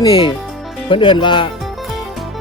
ตัวนี้เพิ่นเอิ้นว่า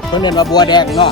เพิ่นเอิ้นว่าบัวแดงเนาะ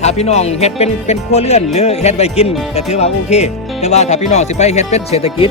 ถ้าพี่น้องเฮ็ดเป็นเป็นครัวเรือนหรือเฮ็ดไว้กินก็ถือว่าโอเค แต่ว่าถ้าพี่น้องสิไปเฮ็ดเป็นเศรษฐกิจ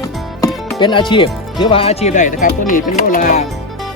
เป็นอาชีพถือว่าอาชีพได้นะครับตัวนี้เป็นโลละ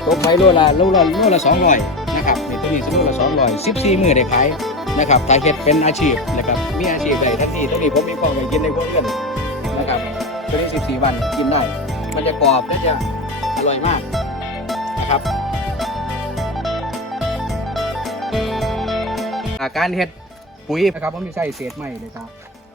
ตกไปโลละโลละโลละ200นะครับนี่ตัวนี้สิโลละ200 14มื้อได้ขายนะครับถ้าเฮ็ดเป็นอาชีพนะครับมีอาชีพได้ทันทีตัวนี้ผมมีของไว้กินในครัวเรือนนะครับตัวนี้14วันกินได้ มันจะกรอบและจะอร่อยมากนะครับ อาการเฮ็ดปุ๋ยนะครับผมมีใส่เศษไม้เลยครับ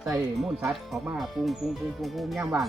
ใส่มูลสัตว์ออกมาปรุงปรุงปรุงปรุงปรุงย่างว่าง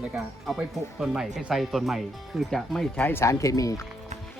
แล้วก็เอาไปปลูกต้นใหม่ไปใส่ต้นใหม่ คือจะไม่ใช้สารเคมี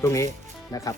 ตรงนี้นะครับ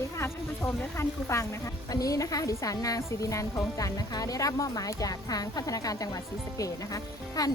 ดีค่ะท่านผู้ชมและท่านผู้ฟังนะคะ วันนี้นะคะดิฉันนางสิรินันทองจันนะคะ ได้รับมอบหมายจากทางพัฒนาการจังหวัดศรีสะเกษนะคะ ท่าน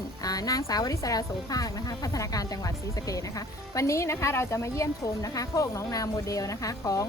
นางสาวริศราโสภาคนะคะ พัฒนาการจังหวัดศรีสะเกษนะคะ วันนี้นะคะเราจะมาเยี่ยมชมนะคะ โคกหนองนาโมเดลนะคะของ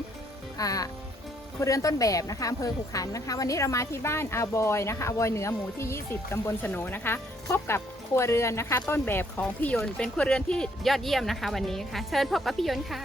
ครัวเรือนต้นแบบนะคะอำเภอขุขันนะคะ วันนี้เรามาที่บ้านอาบอยนะคะอาบอยเหนือหมู่ที่ 20 ตำบลสนนะคะ พบกับครัวเรือนนะคะ ต้นแบบของพี่ยนต์เป็นครัวเรือนที่ยอดเยี่ยมนะคะ วันนี้ค่ะ เชิญพบกับพี่ยนต์ค่ะ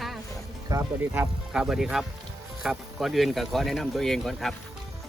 ครับสวัสดีครับ ครับสวัสดีครับ ครับก่อนอื่นก็ขอแนะนำตัวเองก่อนครับ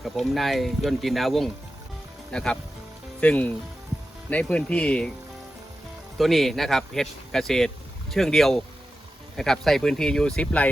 กับผมนายยนต์จินดาวงศ์นะครับ ซึ่งในพื้นที่ตัวนี้นะครับเฮ็ดเกษตรเชิงเดียวนะครับใส่พื้นที่อยู่สิบไร่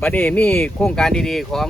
บัดนี้มีโครงการดีๆของ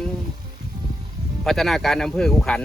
พัฒนาการอำเภอขุขัน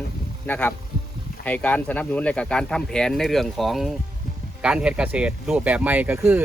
นะครับ ให้การสนับสนุนและกับการทำแผนในเรื่องของการเฮ็ดเกษตรรูปแบบใหม่ก็คือ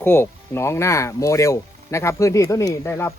โคกหนองหน้าโมเดลนะครับ พื้นที่ตัวนี้ได้รับ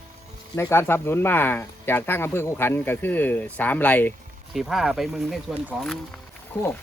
ในการสนับสนุนมาจากทางอำเภอขุขันก็คือสามไร่สีผ้าไปมึงในส่วนของโคก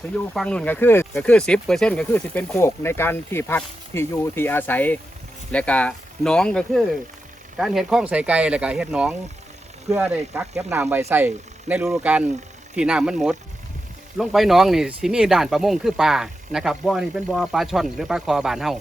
จะอยู่ฟังนู่นก็คือก็คือสิบเปอร์เซ็นต์ก็คือสิเป็นโคกในการที่พักที่อยู่ที่อาศัย และก็น้องก็คือ การเฮ็ดคลองใส่ไก่และก็เฮ็ดน้อง เพื่อได้กักเก็บน้ำไว้ใส่ในฤดูกาลที่น้ำมันหมด ลงไปน้องนี่สิมีด่านประมงคือปลานะครับบ่อนี่เป็นบ่อปลาช่อนหรือปลาคอบานเฮา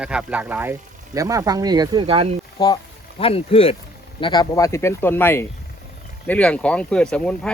นะครับ หลากหลาย แล้วมาฟังนี่ก็คือการเพาะ พันธุ์พืชนะครับว่าสิเป็นต้นไม้ในเรื่องของพืชสมุนไพร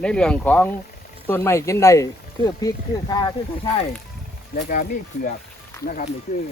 ในเรื่องของต้นไม้กินได้คือพริกคือข่าคือกระชายแล้วก็มีเผือกนะครับนี่คือ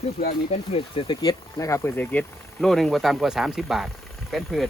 คือเผือกนี่เป็นพืชเศรษฐกิจนะครับพืชเศรษฐกิจโลหนึ่งบ่ต่ำกว่า 30 บาท เป็นพืช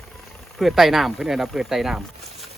พืชไต่น้ำเพื่อนเอนว่าพืชไต่น้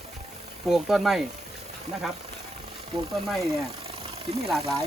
ำปลูกต้นไม้นะครับปลูกต้นไม้เนี่ยที่มีหลากหลาย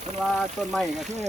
เพราะว่าต้นไม้ก็คือ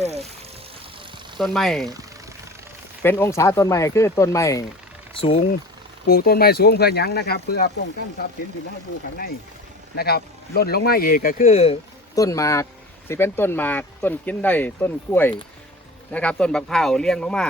ต้นไม้ เป็นองศาต้นไม้คือต้นไม้สูงปลูกต้นไม้สูงเพื่อหยังนะครับ เพื่อป้องกันทรัพย์สินที่เราปลูกข้างในนะครับล่นลงมาอีกก็คือต้นหมากสิเป็นต้นหมากต้นกินได้ต้นกล้วยนะครับ ต้นบักเผาเลี้ยงลงมา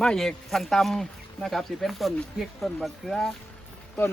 มาอีกชั้นต่ำนะครับ สิเป็นต้นพริกต้นมะเขือต้น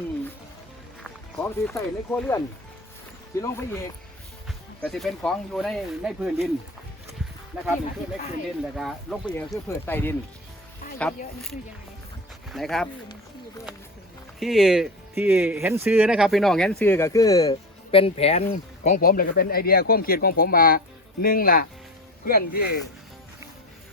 ของที่ใส่ในครัวเรือน สิลงไปอีกก็สิเป็นของอยู่ในในพื้นดินนะครับนี่คือในพื้นดินแล้วก็ลงไปอีกก็คือพืชใต้ดิน ครับ เยอะนี่คือยังไงคะนะครับ ชื่อมันชื่อด้วยนี่คือที่ที่เห็นซื้อนะครับพี่น้องเห็นซื้อก็คือเป็นแผนของผมแล้วก็เป็นไอเดียความคิดของผมมาหนึ่งละเพื่อนที่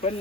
เป็น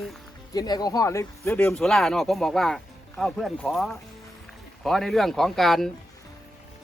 กินแอลกอฮอล์หรือหรือดื่มสุราเนาะผมบอกว่าเอาเพื่อนขอ ขอในเรื่องของการ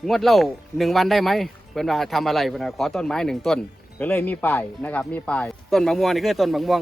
งดเหล้าหนึ่งวันได้ไหมเพื่อนว่าทำอะไรเพื่อนว่าขอต้นไม้หนึ่งต้นก็เลยมีป้ายนะครับ มีป้ายต้นมะม่วงนี่คือต้นมะม่วง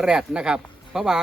แรดนะครับ เพราะว่า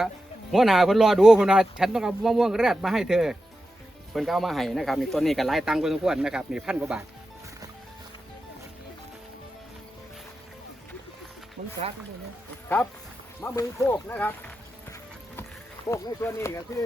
หัวหน้าเพิ่นรอดูเพิ่นว่าฉันต้องเอามะม่วงแรดมาให้เธอเพิ่นก็เอามาให้นะครับนี่ต้นนี้ก็หลายตังค์พอสมควรนะครับนี่พันกว่าบาทมันครับครับมะมือโคกนะครับ โคกในส่วนนี้ก็คือ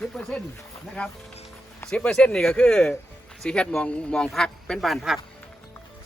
สิบเปอร์เซ็นต์นะครับสิบเปอร์เซ็นต์นี่ก็คือสีเฮ็ดมองมองพักเป็นบ้านพัก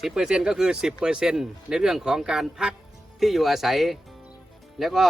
สิบเปอร์เซ็นต์ก็คือสิบเปอร์เซ็นต์ในเรื่องของการพักที่อยู่อาศัย แล้วก็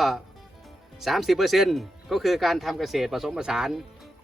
สามสิบเปอร์เซ็นต์ก็คือการทำเกษตรผสมผสาน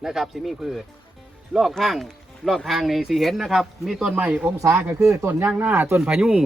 นะครับที่มีพืชรอบข้างรอบข้างในสีเห็นนะครับ มีต้นไม้องศาก็คือต้นย่างหน้าต้นพะยุง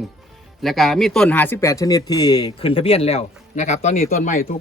แล้วก็มีต้นหาสิบแปดชนิดที่ขึ้นทะเบียนแล้วนะครับ ตอนนี้ต้นไม้ทุก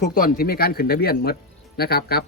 ทุกต้นที่มีการขึ้นทะเบียนหมดนะครับกับ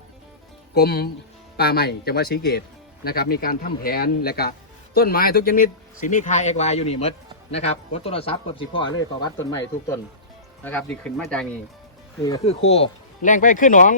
กรมป่าไม้จังหวัดศรีเกตนะครับ มีการทำแผนแล้วก็ต้นไม้ทุกชนิดสิมีคายเอกวายอยู่นี่หมดนะครับกดโทรศัพท์กดสิพ่อเลยประวัติต้นไม้ทุกต้นนะครับที่ขึ้นมาจากนี่ นี่ก็คือโคแรงไปขึ้นหนอง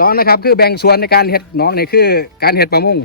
น้องนะครับ คือแบ่งส่วนในการเห็ดน้องนี่คือการเห็ดประมง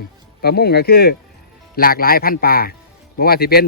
ประมงก็คือหลากหลายพันปลาไม่ว่าที่เป็น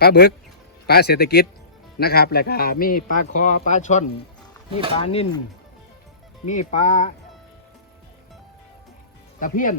ปลาบึกปลาเศรษฐกิจนะครับแล้วก็มีปลาคอปลาช่อนมีปลานิ่นมีปลาตะเพียน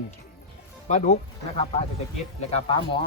ปลาดุกนะครับปลาเศรษฐกิจแล้วก็ปลาหมอ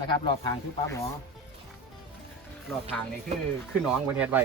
นะครับรอบทางคือปลาหมอรอบทางนี่คือคือหน้องบนเห็ดไว้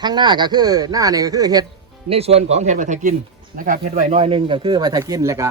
ทางหน้าก็คือหน้านี่ก็คือเห็ดในส่วนของเห็ดไว้ทากินนะครับเห็ดไว้น้อยหนึงก็คือไว้ทากินแล้วก็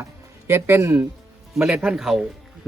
เห็ดเป็นเมล็ดพันธุ์เขา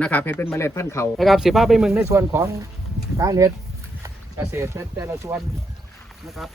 นะครับเห็ดเป็นเมล็ดพันธุ์เขานะครับสิบ้าไปมึงในส่วนของการเห็ดเกษตรแต่ละส่วนนะครับ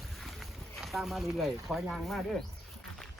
ตามมาเรื่อยๆขอยางมาเด้วย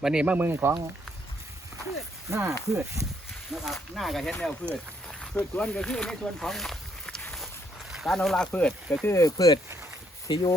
วันนี้มาเมืองของหน้าพืชนะครับหน้ากับเห็ดแนวพืชพืชสวนก็คือในส่วนของการเอาลาพืชก็คือพืชที่อยู่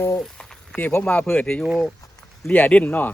ที่ผมมาพืชที่อยู่เลี่ยดินเนาะ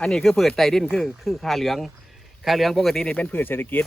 อันนี้คือพืชไตดินคือคือคาเหลืองคาเหลืองปกตินี่เป็นพืชเศรษฐกิจ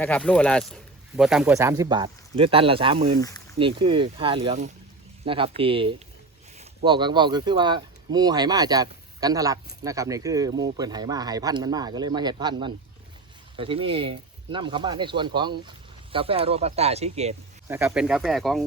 นะครับโลละบ่ต่ำกว่า 30 บาท หรือตันละสามหมื่นนี่คือคาเหลืองนะครับที่บอกกันบอกก็คือว่ามูไหมาจากกันทะลักนะครับนี่คือมูเปิ่นไหมาไหพันธุ์มันมากก็เลยมาเห็ดพันธุ์มัน แต่ที่นี่นํเข้ามาในส่วนของกาแฟโรบัสต้าซีเกตนะครับเป็นกาแฟของ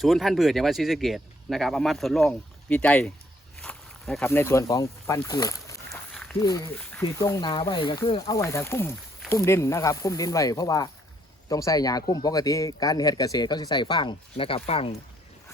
ศูนย์พันธุ์พืชจังหวัดศรีสเกษนะครับเอามาทดลองวิจัย นะครับ ในส่วนของพันธุ์พืชที่ที่จงนาไว้ก็คือเอาไว้แต่คุ้มคุ้มดินนะครับ คุ้มดินไว้เพราะว่าต้องใส่หญ้าคุ้มปกติการเฮ็ดเกษตรเขาสิใส่ฟางนะครับฟาง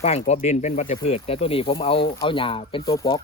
ฟางกอบดินเป็นวัชพืช แต่ตัวนี้ผมเอาเอาหญ้าเป็นตัวปก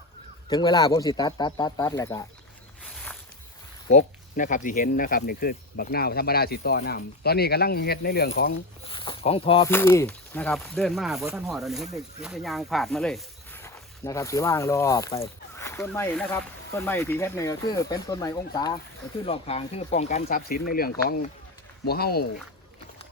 ถึงเวลาผมสิตัดตัดตัดตัดแล้วก็ปกนะครับสิเห็นนะครับนี่คือบักหน้าธรรมดาสิต่อน้ำตอนนี้กำลังเฮ็ดในเรื่องของของทอพีนะครับ เดินมาบนท่านหอดอันนี้เห็นได้เห็นได้ยางผาดมาเลย นะครับสีว่างรอไป ต้นไม้นะครับ ต้นไม้ที่เฮ็ดเนี่ยก็คือเป็นต้นไม้องศาก็คือรอบขางคือป้องกันทรัพย์สินในเรื่องของหมู่เฮา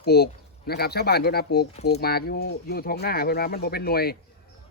ปลูกนะครับชาวบ้านเพิ่นว่าปลูกปลูกหมากอยู่อยู่ท้องหน้าเพิ่นว่ามันบ่เป็นหน่วย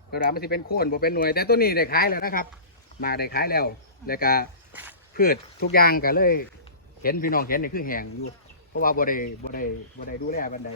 เพิ่นว่ามันสิเป็นโค่นบ่เป็นหน่วย แต่ต้นนี้ได้ขายแล้วนะครับ มาได้ขายแล้วแล้วก็พืชทุกอย่างก็เลย เห็นพี่น้องเห็นนี่คือแห้งอยู่ เพราะว่าบ่ได้บ่ได้บ่ได้ดูแลปานใด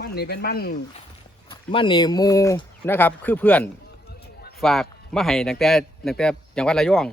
มันนี่เป็นมัน มันนี่มูนะครับ คือเพื่อนฝากมาให้ตั้งแต่ตั้งแต่จังหวัดระยอง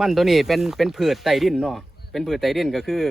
มันตัวนี้เป็นเป็นพืชไต่ดินเนาะเป็นพืชไต่ดินก็คือ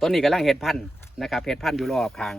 ต้นนี้กำลังเห็ดพันธุ์นะครับเห็ดพันธุ์อยู่รอบข้าง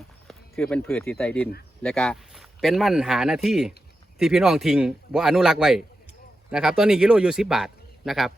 คือเป็นพืชที่ไต่ดิน แล้วก็เป็นมันหาหน้าที่ที่พี่น้องทิ้งบ่อนุรักษ์ไว้นะครับตัวนี้กิโลอยู่สิบบาทนะครับ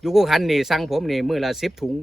อยูกูคันนี่สั่งผมนี่มือละสิบถุง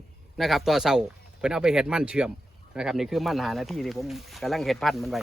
นะครับต่อเสาเพิ่นเอาไปเห็ดมันเชื่อมนะครับนี่คือมันหาหน้าที่ที่ผมกำลังเห็ดพันธุ์มันไว้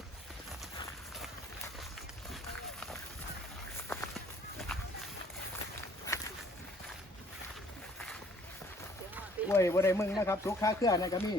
กล้วยบ่ได้มึงนะครับทุกค้าเครื่อนะก็มี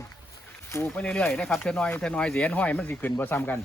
ปลูกไปเรื่อยๆนะครับเทนอยเทนอยเสียนห้อยมันสิขึ้นบ่ซ้ำกัน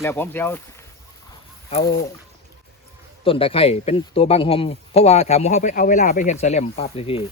แล้วผมจะเอาเอาต้นตะไคร้เป็นตัวบังหอมเพราะว่าถ้าหมเขาไปเอาเวลาไปเห็ดสะเลมปั๊บสิพี่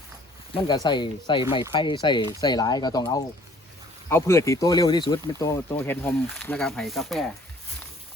มันก็ใส่ใส่ไม้ไผ่ใส่ใส่หลายก็ต้องเอา เอาพืชที่โตเร็วที่สุดเป็นตัวตัวเห็ดหอมนะครับให้กาแฟ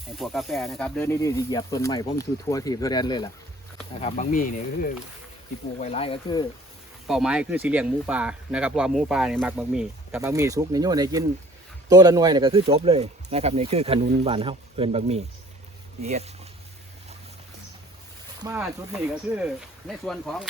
ให้พวกกาแฟนะครับ เดินนี่ดีเหยียบต้นไม้ผมทั่วทีบทั่วแดนเลยล่ะนะครับบางมีเนี่ยก็คือที่ปลูกไว้หลายก็คือ เป้าหมายคือสีเลี้ยงหมูป่านะครับเพราะว่าหมูป่าเนี่ยมักบางมีกับบางมีสุกในโยนในกินตัวละหน่วยเนี่ยก็คือจบเลยนะครับนี่คือขนุนบานเฮาเพิ่นบางมีที่เฮ็ดมาชุดนี้ก็คือในส่วนของ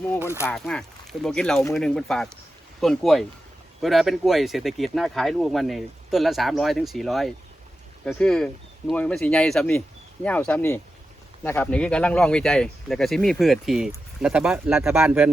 หมูบนฝากมาเป็นบกกินเหล่ามือหนึ่งบนฝากต้นกล้วยเวลาเป็นกล้วยเศรษฐกิจนะขายลูกมันนี่ต้นละสามร้อยถึงสี่ร้อยก็คือหน่วยมันสีใหญ่ซ้ำนี่เง่าวซ้ำนี่นะครับนี่คือกำลังร่องวิจัย แล้วก็สิมีพืชที่ รัฐบาลรัฐบาลเพิ่อน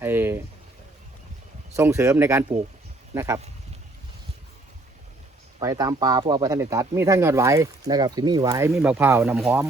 ไอ้ส่งเสริมในการปลูกนะครับ ไปตามป่าพวกประทานได้ตัดมีทั้งยอดไวายนะครับสิมีไวายมีมะพร้าวน้ำหอม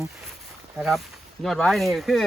นะครับ ยอดไวายนี่คือ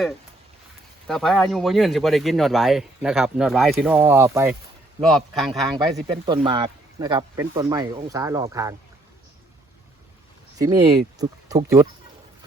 ถ้าพายอายุบ่ยืนสิบ่ได้กินยอดไวายนะครับยอดไวายสิรอไปรอบคางๆไปสิเป็นต้นหมากนะครับ เป็นต้นไม้องศารอบคางสิมีทุกทุกจุด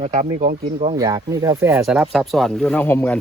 นะครับมีของกินของอยากมีกาแฟสลับซับซ้อนอยู่ในห่มกัน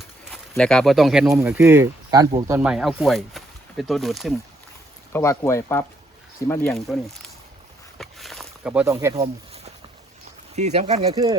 แล้วก็บ่ต้องเฮ็ดนมกันคือ การปลูกต้นไม้เอากล้วย เป็นตัวดูดซึมเพราะว่ากล้วยปั๊บสิมาเลี้ยงตัวนี้ก็บ่ต้องเฮ็ดนมที่สำคัญก็คือ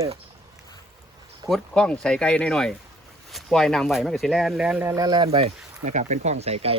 ขุดคล้องใส่ไก่หน่อยๆปล่อยน้ำไว้มันก็สิแล่นแล่นแล่นแล่นแล่นไปนะครับ เป็นคล้องใส่ไก่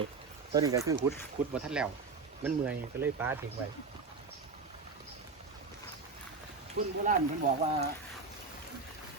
ตัวนี้ก็คือขุดขุดบ่ทันแล้ว มันเมื่อยก็เลยป้าทิ้งไว้คุณโบราณเพิ่นบอกว่า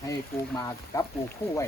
ให้ปลูกหมากกับปลูกคู่ไว้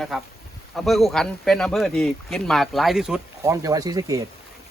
นะครับอำเภอคู่ขันเป็นอำเภอที่กินหมากหลายที่สุดของจังหวัดศรีสะเกษ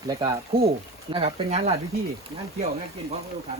และก็คู่นะครับเป็นงานลาดพิธีงานเที่ยวงานกินของอำเภอคู่ขัน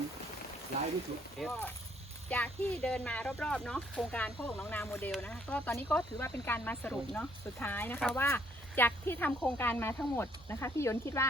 หลายที่สุดก็จากที่เดินมารอบๆเนาะโครงการโคกหนองนาโมเดลนะคะก็ตอนนี้ก็ถือว่าเป็นการมาสรุปเนาะสุดท้ายนะครัคะบว่า จากที่ทำโครงการมาทั้งหมดนะคะพี่ยนต์คิดว่า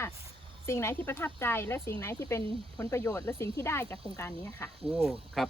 สิ่งไหนที่ประทับใจและสิ่งไหนที่เป็นผลประโยชน์ และสิ่งที่ได้จากโครงการนี้ค่ะ โอ้ครับ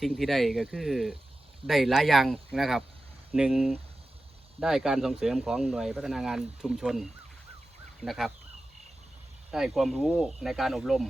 สิ่งที่ได้ก็คือ ได้หลายอย่างนะครับหนึ่งได้การส่งเสริมของหน่วยพัฒนางานชุมชนนะครับ ได้ความรู้ในการอบรม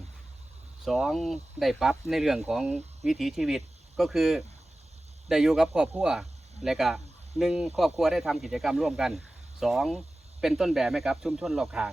สองได้ปรับในเรื่องของวิถีชีวิตก็คือ ได้อยู่กับครอบครัวและก็หนึ่งครอบครัวได้ทำกิจกรรมร่วมกันสองเป็นต้นแบบให้กับชุมชนรอบข้าง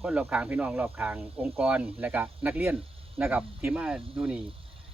คนรอบข้างพี่น้องรอบข้างองค์กรและก็นักเรียนนะครับที่มาดูนี่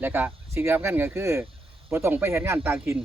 และก็สิ่งสำคัญก็คือ บ่ต้องไปเห็นงานต่างถิ่น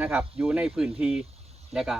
นะครับ อยู่ในพื้นที่และก็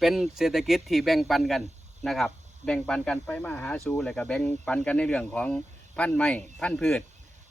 เป็นเศรษฐกิจที่แบ่งปันกันนะครับ แบ่งปันกันไปมาหาสู่และก็แบ่งปันกันในเรื่องของพันธุ์ไม้พันธุ์พืช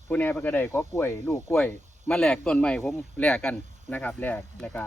ผู้แน่เพนก็ได้ขอกล้วย ลูกกล้วยมาแลกต้นไม้ผมแลกกันนะครับแลกแล้วก็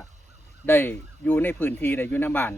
ได้อยู่ในพื้นที่ได้อยู่ในบ้าน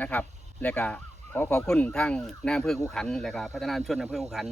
นะครับ แล้วก็ขอขอบคุณทางนายอำเภอกุขัน แล้วก็พัฒนาชุนอำเภอกุขัน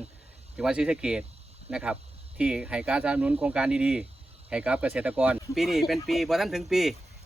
จังหวัดศรีสะเกษนะครับ ที่ให้การสนับสนุนโครงการดีๆ ให้กับเกษตรกร ปีนี้เป็นปีพอท่านถึงปี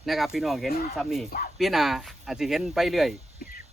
นะครับ พี่น้องเห็นซ้ำนี่ปีหน้าอาจจะเห็นไปเรื่อย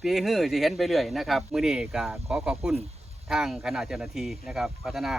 ปีฮื้อจะเห็นไปเรื่อยนะครับมื้อนี้ก็ขอขอบคุณทางคณะเจ้าหน้าที่นะครับ พัฒนา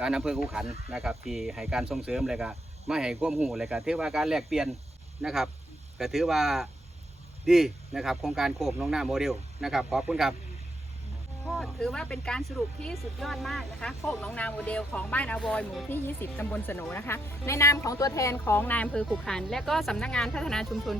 การอำเภอกุขันนะครับที่ให้การส่งเสริมเลยก็มาให้ความรู้เลยก็ถือว่าการแลกเปลี่ยนนะครับก็ถือว่าดีนะครับโครงการโคกน้องหน้าโมเดลนะครับขอบคุณครับ ก็ถือว่าเป็นการสรุปที่สุดยอดมากนะคะโคกหนองนาโมเดลของบ้านอาวอยหมู่ที่ 20 ตำบลสโหนนะคะ ในนามของตัวแทนของนายอำเภอขุขัน และก็สำนักงานพัฒนาชุมชน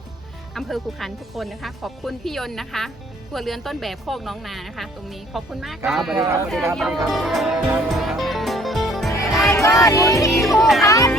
อำเภอขุขันทุกคนนะคะ ขอบคุณพี่ยนต์นะคะครัวเรือนต้นแบบโคกหน้องนานะคะ ตรงนี้ขอบคุณมากครัค่ะบสวัสดีครับสวัสดีครับสวัสดีครับได้ก็ดีที่ขุขัน